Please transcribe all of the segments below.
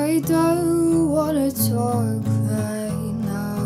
I don't wanna talk right now.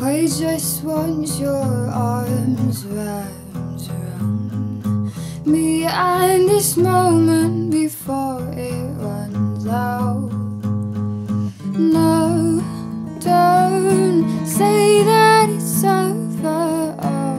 I just want your arms wrapped around me and this moment before it runs out. No, don't say that it's over. Oh,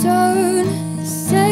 don't say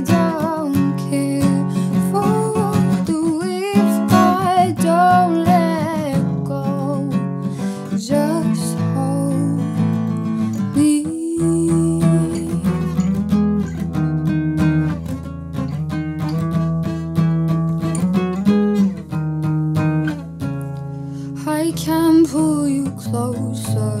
can pull you closer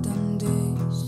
than this.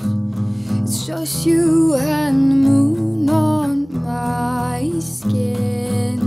It's just you and the moon on my skin.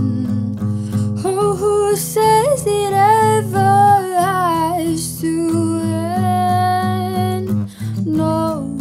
Oh, who says it ever has to end? No,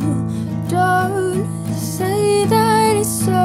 don't say that it's over.